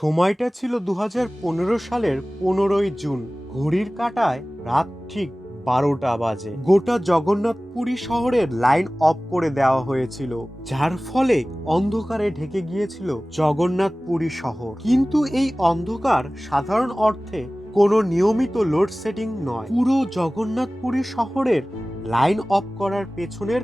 সময়টা ছিল দু হাজার পনেরো সালের পনেরোই জুন। ঘড়ির কাঁটায় রাত ঠিক বারোটা বাজে। গোটা জগন্নাথপুরী শহরের লাইন অফ করে দেওয়া হয়েছিল, যার ফলে অন্ধকারে ঢেকে গিয়েছিল জগন্নাথপুরী শহর। কিন্তু এই অন্ধকার সাধারণ অর্থে কোনো নিয়মিত লোডশেডিং নয়। পুরো জগন্নাথপুরী শহরের লাইন অফ করার পেছনের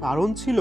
কারণ ছিল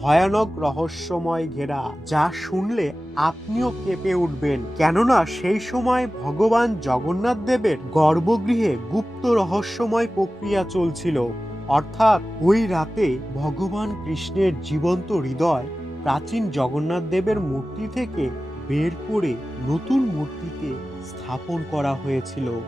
ভয়ানক রহস্যময় ঘেরা, যা শুনলে আপনিও কেঁপে উঠবেন। কেননা সেই সময় ভগবান জগন্নাথ দেবের গর্ভগৃহে গুপ্ত রহস্যময় প্রক্রিয়া চলছিল। অর্থাৎ ওই রাতে ভগবান কৃষ্ণের জীবন্ত হৃদয় প্রাচীন জগন্নাথ দেবের মূর্তি থেকে বের করে নতুন মূর্তিতে স্থাপন করা হয়েছিল।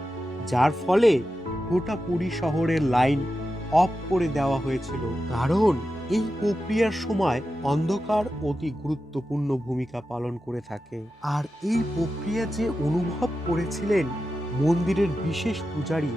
যার ফলে গোটা পুরী শহরের লাইন অফ করে দেওয়া হয়েছিল। কারণ এই প্রক্রিয়ার সময় অন্ধকার অতি গুরুত্বপূর্ণ ভূমিকা পালন করে থাকে। আর এই প্রক্রিয়া যে অনুভব করেছিলেন মন্দিরের বিশেষ পূজারী,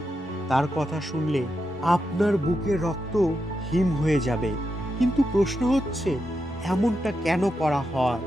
তার কথা শুনলে আপনার বুকের রক্ত হিম হয়ে যাবে। কিন্তু প্রশ্ন হচ্ছে, এমনটা কেন করা হয়?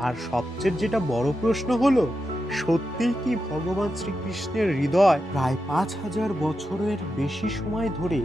আর সবচেয়ে যেটা বড় প্রশ্ন হলো, সত্যিই কি ভগবান শ্রীকৃষ্ণের হৃদয় প্রায় পাঁচ হাজার বছরের বেশি সময় ধরে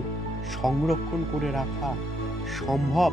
সংরক্ষণ করে রাখা? সম্ভব?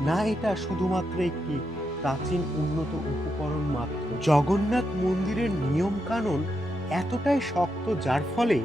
না, এটা শুধুমাত্র একটি প্রাচীন উন্নত উপকরণ মাত্র। জগন্নাথ মন্দিরের নিয়ম কানুন এতটাই শক্ত যার ফলে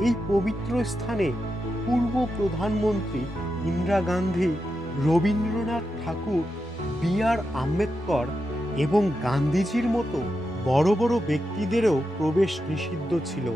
এই পবিত্র স্থানে পূর্ব প্রধানমন্ত্রী ইন্দিরা গান্ধী, রবীন্দ্রনাথ ঠাকুর বি আর আম্বেদকর এবং গান্ধীজির মতো বড় বড় ব্যক্তিদেরও প্রবেশ নিষিদ্ধ ছিল।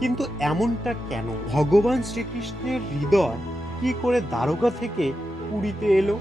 কিন্তু এমনটা কেন? ভগবান শ্রীকৃষ্ণের হৃদয় কি করে দ্বারকা থেকে পুরীতে এলো।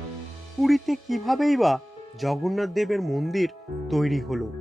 পুরীতে কিভাবেই বা জগন্নাথ দেবের মন্দির তৈরি হলো?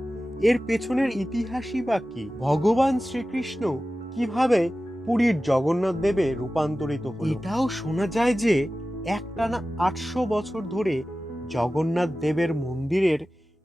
এর পেছনের ইতিহাসই বা কি? ভগবান শ্রীকৃষ্ণ কীভাবে পুরীর জগন্নাথ দেবে রূপান্তরিত হলো? এটাও শোনা যায় যে একটানা আটশো বছর ধরে জগন্নাথ দেবের মন্দিরের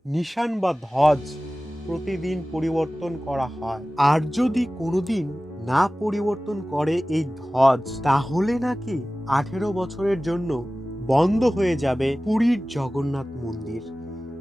নিশান বা ধ্বজ প্রতিদিন পরিবর্তন করা হয়। আর যদি কোনোদিন না পরিবর্তন করে এই ধ্বজ, তাহলে নাকি আঠেরো বছরের জন্য বন্ধ হয়ে যাবে পুরীর জগন্নাথ মন্দির।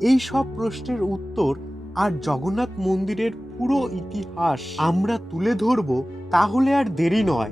এই সব প্রশ্নের উত্তর আর জগন্নাথ মন্দিরের পুরো ইতিহাস আমরা তুলে ধরব তাহলে আর দেরি নয়।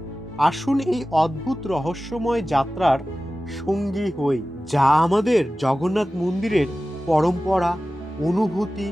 আসুন এই অদ্ভুত রহস্যময় যাত্রার সঙ্গী হই, যা আমাদের জগন্নাথ মন্দিরের পরম্পরা, অনুভূতি,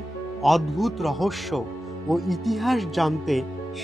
অদ্ভুত রহস্য ও ইতিহাস জানতে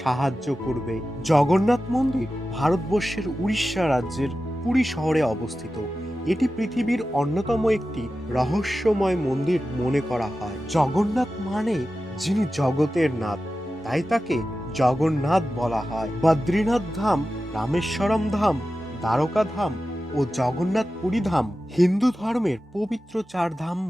সাহায্য করবে। জগন্নাথ মন্দির ভারতবর্ষের উড়িষ্যা রাজ্যের পুরী শহরে অবস্থিত। এটি পৃথিবীর অন্যতম একটি রহস্যময় মন্দির মনে করা হয়। জগন্নাথ মানে যিনি জগতের নাথ, তাই তাকে জগন্নাথ বলা হয়। বদ্রীনাথ ধাম, রামেশ্বরম ধাম, দ্বারকা ধাম ও জগন্নাথ পুরী ধাম হিন্দু ধর্মের পবিত্র চার ধাম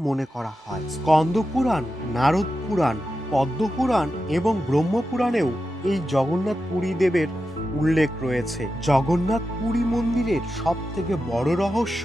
মনে করা হয়। স্কন্দ পুরাণ, নারদ পুরাণ, পদ্ম পুরাণ এবং ব্রহ্মপুরাণেও এই জগন্নাথ পুরী দেবের উল্লেখ রয়েছে। জগন্নাথ পুরী মন্দিরের সব থেকে বড় রহস্য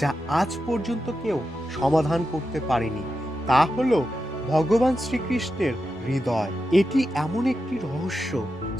যা আজ পর্যন্ত কেউ সমাধান করতে পারেনি, তা হল ভগবান শ্রীকৃষ্ণের হৃদয়। এটি এমন একটি রহস্য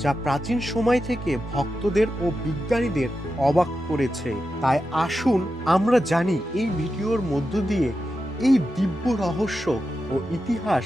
যা প্রাচীন সময় থেকে ভক্তদের ও বিজ্ঞানীদের অবাক করেছে। তাই আসুন আমরা জানি এই ভিডিওর মধ্য দিয়ে এই দিব্য রহস্য ও ইতিহাস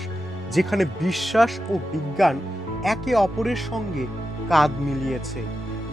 যেখানে বিশ্বাস ও বিজ্ঞান একে অপরের সঙ্গে কাঁধ মিলিয়েছে।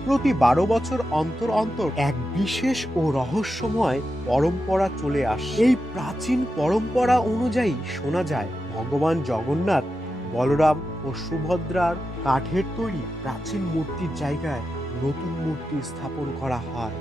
প্রতি বারো বছর অন্তর অন্তর এক বিশেষ ও রহস্যময় পরম্পরা চলে আসে এই প্রাচীন পরম্পরা অনুযায়ী শোনা যায়, ভগবান জগন্নাথ, বলরাম ও সুভদ্রার কাঠের তৈরি প্রাচীন মূর্তির জায়গায় নতুন মূর্তি স্থাপন করা হয়।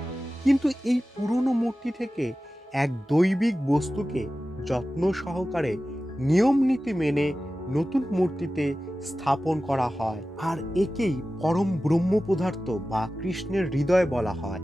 কিন্তু এই পুরনো মূর্তি থেকে এক দৈবিক বস্তুকে যত্ন সহকারে নিয়ম নীতি মেনে নতুন মূর্তিতে স্থাপন করা হয়। আর একেই পরম ব্রহ্ম পদার্থ বা কৃষ্ণের হৃদয় বলা হয়।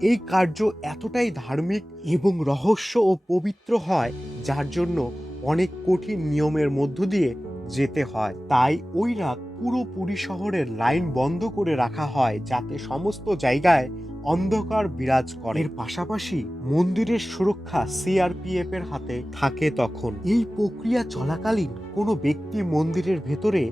এই কার্য এতটাই ধার্মিক এবং রহস্য ও পবিত্র হয়, যার জন্য অনেক কঠিন নিয়মের মধ্য দিয়ে যেতে হয়। তাই ওই রাত পুরো পুরী শহরের লাইন বন্ধ করে রাখা হয়, যাতে সমস্ত জায়গায় অন্ধকার বিরাজ করে। এর পাশাপাশি মন্দিরের সুরক্ষা সিআরপিএফ এর হাতে থাকে তখন। এই প্রক্রিয়া চলাকালীন কোনো ব্যক্তি মন্দিরের ভেতরে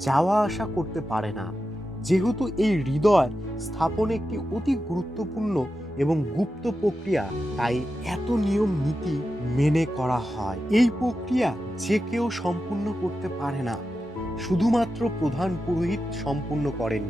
যাওয়া আসা করতে পারে না। যেহেতু এই হৃদয় স্থাপন একটি অতি গুরুত্বপূর্ণ এবং গুপ্ত প্রক্রিয়া, তাই এত নিয়ম নীতি মেনে করা হয়। এই প্রক্রিয়া যে কেউ সম্পূর্ণ করতে পারে না। শুধুমাত্র প্রধান পুরোহিত সম্পূর্ণ করেন।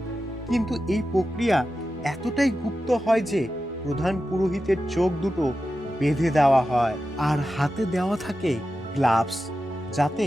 কিন্তু এই প্রক্রিয়া এতটাই গুপ্ত হয় যে প্রধান পুরোহিতের চোখ দুটো বেঁধে দেওয়া হয়। আর হাতে দেওয়া থাকে গ্লাভস, যাতে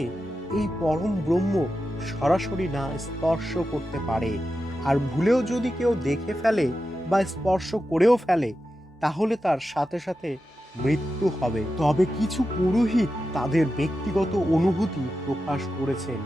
এই পরম ব্রহ্ম সরাসরি না স্পর্শ করতে পারে। আর ভুলেও যদি কেউ দেখে ফেলে বা স্পর্শ করেও ফেলে, তাহলে তার সাথে সাথে মৃত্যু হবে। তবে কিছু পুরোহিত তাদের ব্যক্তিগত অনুভূতি প্রকাশ করেছেন।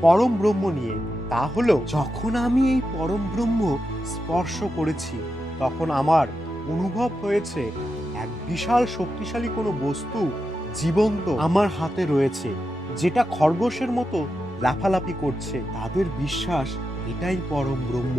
পরম ব্রহ্ম নিয়ে তা হলো, যখন আমি এই পরম ব্রহ্ম স্পর্শ করেছি, তখন আমার অনুভব হয়েছে এক বিশাল শক্তিশালী কোনো বস্তু জীবন্ত আমার হাতে রয়েছে, যেটা খরগোশের মতো লাফালাফি করছে। তাদের বিশ্বাস, এটাই পরম ব্রহ্ম।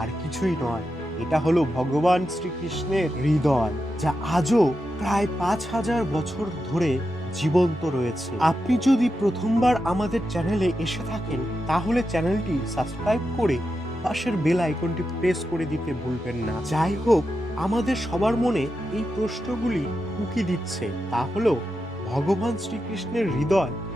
আর কিছুই নয়, এটা হলো ভগবান শ্রীকৃষ্ণের হৃদয়, যা আজও প্রায় পাঁচ হাজার বছর ধরে জীবন্ত রয়েছে। আপনি যদি প্রথমবার আমাদের চ্যানেলে এসে থাকেন, তাহলে চ্যানেলটি সাবস্ক্রাইব করে পাশের বেল আইকনটি প্রেস করে দিতে ভুলবেন না। যাই হোক, আমাদের সবার মনে এই প্রশ্নগুলি উকি দিচ্ছে। তা হলো, ভগবান শ্রীকৃষ্ণের হৃদয়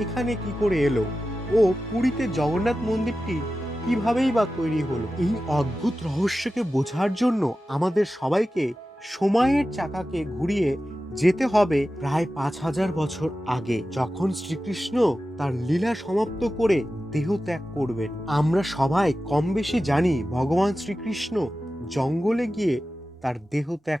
এখানে কি করে এলো? ও পুরীতে জগন্নাথ মন্দিরটি কিভাবেই বা তৈরি হলো? এই অদ্ভুত রহস্যকে বোঝার জন্য আমাদের সবাইকে সময়ের চাকাকে ঘুরিয়ে যেতে হবে প্রায় পাঁচ হাজার বছর আগে, যখন শ্রীকৃষ্ণ তার লীলা সমাপ্ত করে দেহ ত্যাগ করবেন। আমরা সবাই কম বেশি জানি ভগবান শ্রীকৃষ্ণ জঙ্গলে গিয়ে তার দেহ ত্যাগ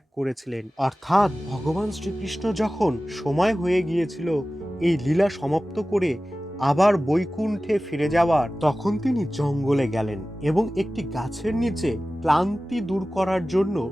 করেছিলেন। অর্থাৎ ভগবান শ্রীকৃষ্ণ যখন সময় হয়ে গিয়েছিল এই লীলা সমাপ্ত করে আবার বৈকুণ্ঠে ফিরে যাওয়ার, তখন তিনি জঙ্গলে গেলেন এবং একটি গাছের নিচে ক্লান্তি দূর করার জন্য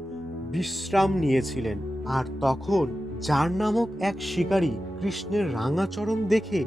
বিশ্রাম নিয়েছিলেন। আর তখন যার নামক এক শিকারী কৃষ্ণের রাঙাচরণ দেখে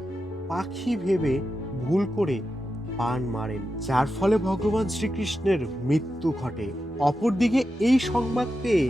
পাখি ভেবে ভুল করে পান মারেন। যার ফলে ভগবান শ্রীকৃষ্ণের মৃত্যু ঘটে। অপরদিকে এই সংবাদ পেয়ে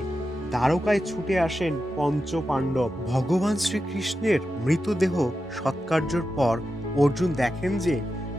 দ্বারকায় ছুটে আসেন পঞ্চ পাণ্ডব ভগবান শ্রীকৃষ্ণের মৃতদেহ সৎকার্যর পর অর্জুন দেখেন যে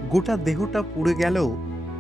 গোটা দেহটা পুড়ে গেলেও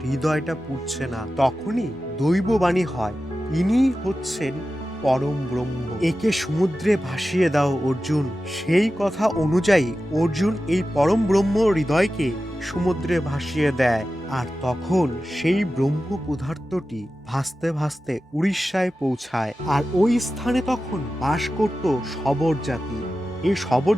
হৃদয়টা পুড়ছে না। তখনই দৈববাণী হয় ইনি হচ্ছেন পরম ব্রহ্ম। একে সমুদ্রে ভাসিয়ে দাও, অর্জুন। সেই কথা অনুযায়ী অর্জুন এই পরম ব্রহ্ম হৃদয়কে সমুদ্রে ভাসিয়ে দেয়। আর তখন সেই ব্রহ্ম পদার্থটি ভাসতে ভাসতে উড়িষ্যায় পৌঁছায়। আর ওই স্থানে তখন বাস করত শবর জাতি। এই শবর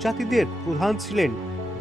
জাতিদের প্রধান ছিলেন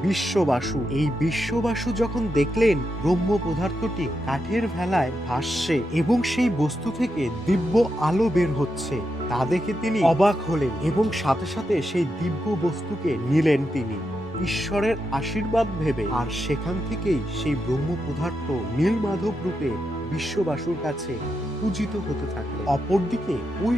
বিশ্ববাসু। এই বিশ্ববাসু যখন দেখলেন, ব্রহ্ম পদার্থটি কাঠের ভেলায় ভাসছে এবং সেই বস্তু থেকে দিব্য আলো বের হচ্ছে, তা দেখে তিনি অবাক হলেন এবং সাথে সাথে সেই দিব্য বস্তুকে নিলেন তিনি। ঈশ্বরের আশীর্বাদ ভেবে। আর সেখান থেকেই সেই ব্রহ্ম পদার্থ নীলমাধব রূপে বিশ্ববাসুর কাছে পূজিত হতে থাকে অপরদিকে ওই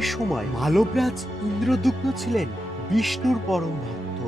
সময় মালবরাজ ইন্দ্রদুগ্ন ছিলেন, বিষ্ণুর পরম ভক্ত।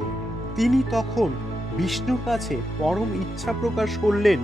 তিনি তখন বিষ্ণুর কাছে পরম ইচ্ছা প্রকাশ করলেন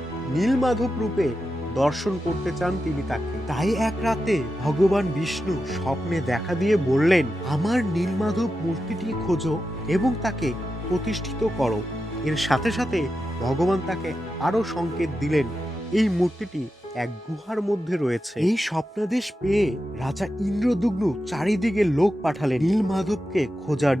নীলমাধব রূপে দর্শন করতে চান তিনি তাকে। তাই এক রাতে ভগবান বিষ্ণু স্বপ্নে দেখা দিয়ে বললেন, আমার নীলমাধব মূর্তিটি খোঁজো এবং তাকে প্রতিষ্ঠিত করো। এর সাথে সাথে ভগবান তাকে আরও সংকেত দিলেন, এই মূর্তিটি এক গুহার মধ্যে রয়েছে। এই স্বপ্নাদেশ পেয়ে রাজা ইন্দ্রদুগ্ন চারিদিকে লোক পাঠালেন নীলমাধবকে খোঁজার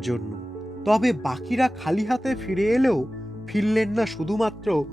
জন্য। তবে বাকিরা খালি হাতে ফিরে এলেও ফিরলেন না শুধুমাত্র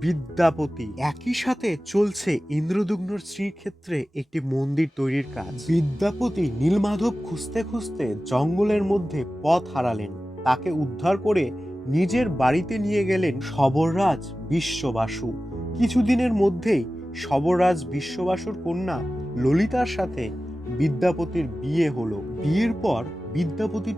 বিদ্যাপতি। একই সাথে চলছে ইন্দ্রদুগ্নর শ্রীক্ষেত্রে একটি মন্দির তৈরির কাজ। বিদ্যাপতি নীলমাধব খুঁজতে খুঁজতে জঙ্গলের মধ্যে পথ হারালেন। তাকে উদ্ধার করে নিজের বাড়িতে নিয়ে গেলেন সবররাজ বিশ্ববাসু। কিছুদিনের মধ্যেই সবররাজ বিশ্ববাসুর কন্যা ললিতার সাথে বিদ্যাপতির বিয়ে হলো। বিয়ের পর বিদ্যাপতির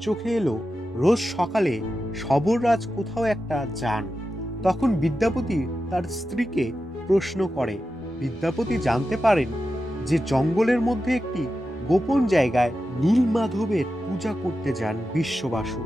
চোখে এলো রোজ সকালে সবররাজ কোথাও একটা যান। তখন বিদ্যাপতি তার স্ত্রীকে প্রশ্ন করে। বিদ্যাপতি জানতে পারেন যে জঙ্গলের মধ্যে একটি গোপন জায়গায় নীলমাধবের পূজা করতে যান বিশ্ববাসু।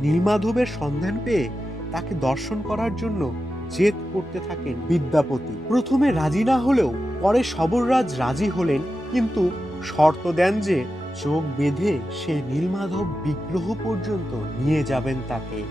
নীলমাধবের সন্ধান পেয়ে তাকে দর্শন করার জন্য জেদ করতে থাকেন বিদ্যাপতি। প্রথমে রাজি না হলেও পরে সবররাজ রাজি হলেন, কিন্তু শর্ত দেন যে চোখ বেঁধে সে নীলমাধব বিগ্রহ পর্যন্ত নিয়ে যাবেন তাকে।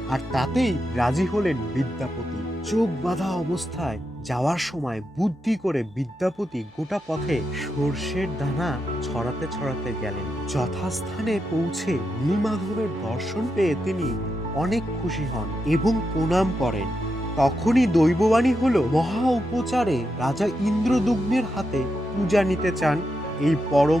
আর তাতেই রাজি হলেন বিদ্যাপতি। চোখ বাঁধা অবস্থায় যাওয়ার সময় বুদ্ধি করে বিদ্যাপতি গোটা পথে সর্ষের দানা ছড়াতে ছড়াতে গেলেন। যথাস্থানে পৌঁছে নীলমাধবের দর্শন পেয়ে তিনি অনেক খুশি হন এবং প্রণাম করেন। তখনই দৈববাণী হলো, মহা উপচারে রাজা ইন্দ্রদুগ্নের হাতে পূজা নিতে চান। এই পরম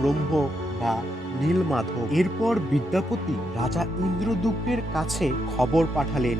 ব্রহ্ম বা নীলমাধব। এরপর বিদ্যাপতি রাজা ইন্দ্রদুগ্নের কাছে খবর পাঠালেন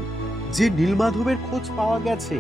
যে নীলমাধবের খোঁজ পাওয়া গেছে।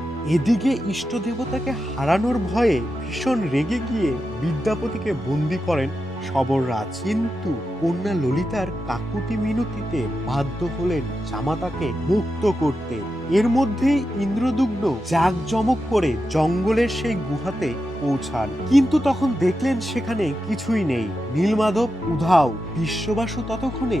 এদিকে ইষ্ট দেবতাকে হারানোর ভয়ে ভীষণ রেগে গিয়ে বিদ্যাপতিকে বন্দি করেন সবররাজ কিন্তু কন্যা ললিতার কাকুতি মিনতিতে বাধ্য হলেন জামাতাকে মুক্ত করতে। এর মধ্যেই ইন্দ্রদুগ্ন জাঁকজমক করে জঙ্গলের সেই গুহাতে পৌঁছান। কিন্তু তখন দেখলেন সেখানে কিছুই নেই। নীলমাধব উধাও বিশ্ববাসু ততক্ষণে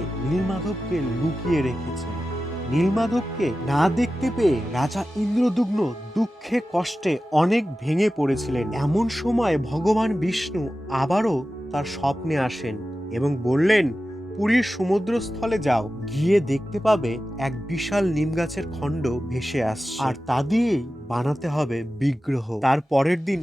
নীলমাধবকে লুকিয়ে রেখেছে। নীলমাধবকে না দেখতে পেয়ে রাজা ইন্দ্রদুগ্ন দুঃখে কষ্টে অনেক ভেঙে পড়েছিলেন। এমন সময় ভগবান বিষ্ণু আবারও তার স্বপ্নে আসেন এবং বললেন, পুরীর সমুদ্রস্থলে যাও, গিয়ে দেখতে পাবে এক বিশাল নিম গাছের খণ্ড ভেসে আসছে। আর তা দিয়েই বানাতে হবে বিগ্রহ। তার পরের দিন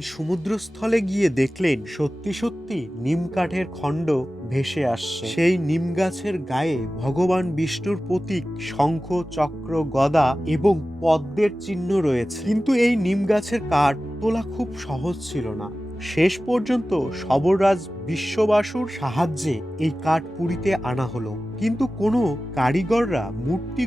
সমুদ্রস্থলে গিয়ে দেখলেন, সত্যি সত্যি নিম কাঠের খণ্ড ভেসে আসছে। সেই নিম গাছের গায়ে ভগবান বিষ্ণুর প্রতীক শঙ্খ, চক্র, গদা এবং পদ্মের চিহ্ন রয়েছে। কিন্তু এই নিম গাছের কাঠ তোলা খুব সহজ ছিল না। শেষ পর্যন্ত সবররাজ বিশ্ববাসুর সাহায্যে এই কাঠ পুরীতে আনা হলো। কিন্তু কোনো কারিগররা মূর্তি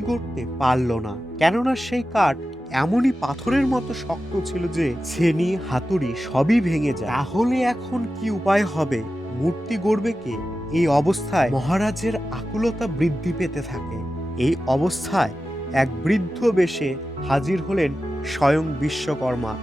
গড়তে পারল না। কেননা সেই কাঠ এমনই পাথরের মতো শক্ত ছিল যে ছেনি, হাতুড়ি সবই ভেঙে যায়। তাহলে এখন কি উপায় হবে? মূর্তি গড়বে কে? এই অবস্থায় মহারাজের আকুলতা বৃদ্ধি পেতে থাকে। এই অবস্থায় এক বৃদ্ধ বেশে হাজির হলেন স্বয়ং বিশ্বকর্মা।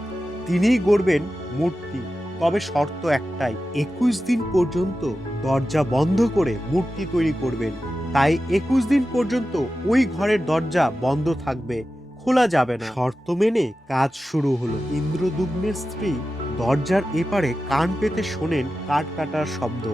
তিনিই গড়বেন মূর্তি। তবে শর্ত একটাই, একুশ দিন পর্যন্ত দরজা বন্ধ করে মূর্তি তৈরি করবেন। তাই একুশ দিন পর্যন্ত ওই ঘরের দরজা বন্ধ থাকবে, খোলা যাবে না। শর্ত মেনে কাজ শুরু হলো। ইন্দ্রদুগ্নের স্ত্রী দরজার এপারে কান পেতে শোনেন কাঠ কাটার শব্দ।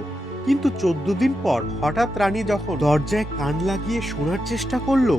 কিন্তু চোদ্দ দিন পর হঠাৎ রানী যখন দরজায় কান লাগিয়ে শোনার চেষ্টা করল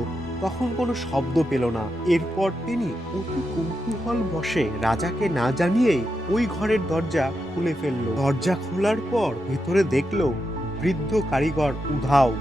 তখন কোনো শব্দ পেল না। এরপর তিনি অতি কৌতূহল বসে রাজাকে না জানিয়েই ওই ঘরের দরজা খুলে ফেলল। দরজা খোলার পর ভেতরে দেখল, বৃদ্ধ কারিগর উধাও।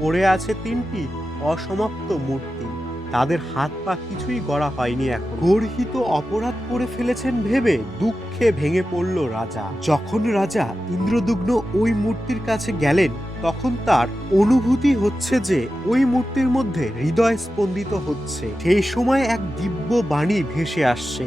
পড়ে আছে তিনটি অসমাপ্ত মূর্তি। তাদের হাত পা কিছুই গড়া হয়নি এখন। গর্হিত অপরাধ করে ফেলেছেন ভেবে দুঃখে ভেঙে পড়ল রাজা। যখন রাজা ইন্দ্রদুগ্ন ওই মূর্তির কাছে গেলেন তখন তার অনুভূতি হচ্ছে যে ওই মূর্তির মধ্যে হৃদয় স্পন্দিত হচ্ছে। সেই সময় এক দিব্য বাণী ভেসে আসছে,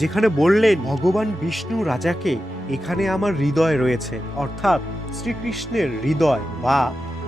যেখানে বললেন, ভগবান বিষ্ণু রাজাকে এখানে আমার হৃদয় রয়েছে। অর্থাৎ শ্রীকৃষ্ণের হৃদয় বা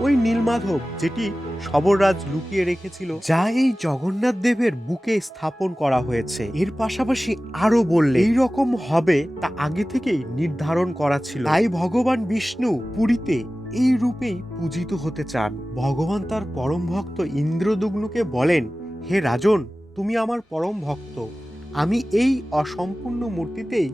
ওই নীলমাধব যেটি সবররাজ লুকিয়ে রেখেছিল, যা এই জগন্নাথ দেবের বুকে স্থাপন করা হয়েছে। এর পাশাপাশি আরও বললে এই রকম হবে তা আগে থেকেই নির্ধারণ করা ছিল। তাই ভগবান বিষ্ণু পুরীতে এই রূপেই পূজিত হতে চান। ভগবান তার পরম ভক্ত ইন্দ্রদুগ্নকে বলেন, হে রাজন, তুমি আমার পরম ভক্ত। আমি এই অসম্পূর্ণ মূর্তিতেই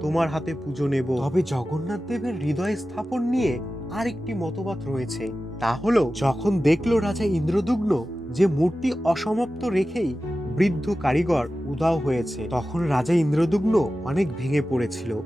তোমার হাতে পুজো নেব। তবে জগন্নাথ দেবের হৃদয় স্থাপন নিয়ে আরেকটি মতবাদ রয়েছে। তা হলো, যখন দেখল রাজা ইন্দ্রদুগ্ন যে মূর্তি অসমাপ্ত রেখেই বৃদ্ধ কারিগর উদাও হয়েছে, তখন রাজা ইন্দ্রদুগ্ন অনেক ভেঙে পড়েছিল।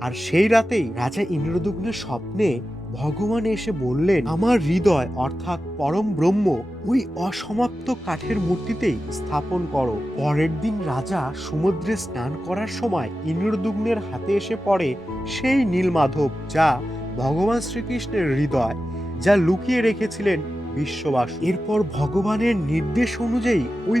আর সেই রাতেই রাজা ইন্দ্রদুগ্নের স্বপ্নে ভগবান এসে বললেন, আমার হৃদয় অর্থাৎ পরম ব্রহ্ম ওই অসমাপ্ত কাঠের মূর্তিতেই স্থাপন করো। পরের দিন রাজা সমুদ্রে স্নান করার সময় ইন্দ্রদুগ্নের হাতে এসে পড়ে সেই নীলমাধব, যা ভগবান শ্রীকৃষ্ণের হৃদয়, যা লুকিয়ে রেখেছিলেন বিশ্ববাস। এরপর ভগবানের নির্দেশ অনুযায়ী ওই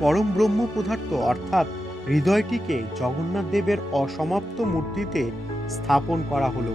পরম ব্রহ্ম পদার্থ, অর্থাৎ হৃদয়টিকে জগন্নাথ দেবের অসমাপ্ত মূর্তিতে স্থাপন করা হলো।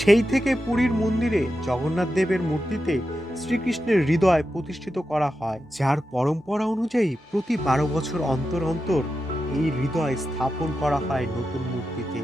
সেই থেকে পুরীর মন্দিরে জগন্নাথ দেবের মূর্তিতে শ্রীকৃষ্ণের হৃদয় প্রতিষ্ঠিত করা হয়, যার পরম্পরা অনুযায়ী প্রতি বারো বছর অন্তর অন্তর এই হৃদয় স্থাপন করা হয় নতুন মূর্তিতে,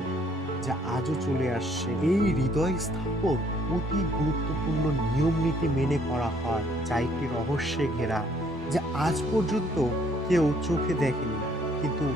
যা আজও চলে আসছে। এই হৃদয় স্থাপন অতি গুরুত্বপূর্ণ নিয়ম নীতি মেনে করা হয় যা একটি রহস্যে ঘেরা, যা আজ পর্যন্ত কেউ চোখে দেখেনি, কিন্তু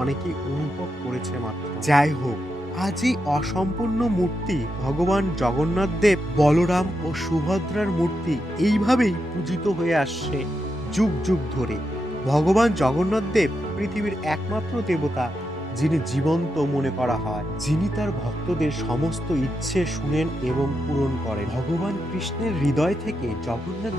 অনেকেই অনুভব করেছে মাত্র। যাই হোক আজ এই অসম্পূর্ণ মূর্তি ভগবান জগন্নাথ দেব, বলরাম ও সুভদ্রার মূর্তি এইভাবেই পূজিত হয়ে আসছে যুগ যুগ ধরে। ভগবান জগন্নাথ দেব পৃথিবীর একমাত্র দেবতা, যিনি জীবন্ত মনে করা হয়। যিনি তার ভক্তদের সমস্ত ইচ্ছে শুনেন এবং পূরণ করেন। ভগবান কৃষ্ণের হৃদয় থেকে জগন্নাথ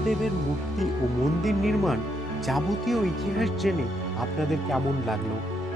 দেবের মূর্তি ও মন্দির নির্মাণ যাবতীয় ইতিহাস জেনে আপনাদের কেমন লাগল?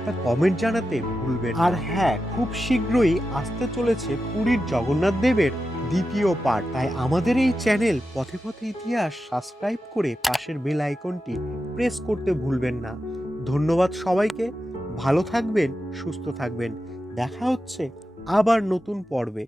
একটা কমেন্ট জানাতে ভুলবেন আর হ্যাঁ খুব শীঘ্রই আসতে চলেছে পুরীর জগন্নাথ দেবের দ্বিতীয় পার্ট তাই আমাদের এই চ্যানেল পথে পথে ইতিহাস সাবস্ক্রাইব করে পাশের বেল আইকনটি প্রেস করতে ভুলবেন না। ধন্যবাদ সবাইকে, ভালো থাকবেন, সুস্থ থাকবেন। দেখা হচ্ছে আবার নতুন পর্বে।